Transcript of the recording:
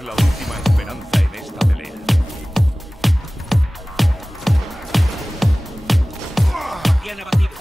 la última esperanza en esta pelea. Bien abatido.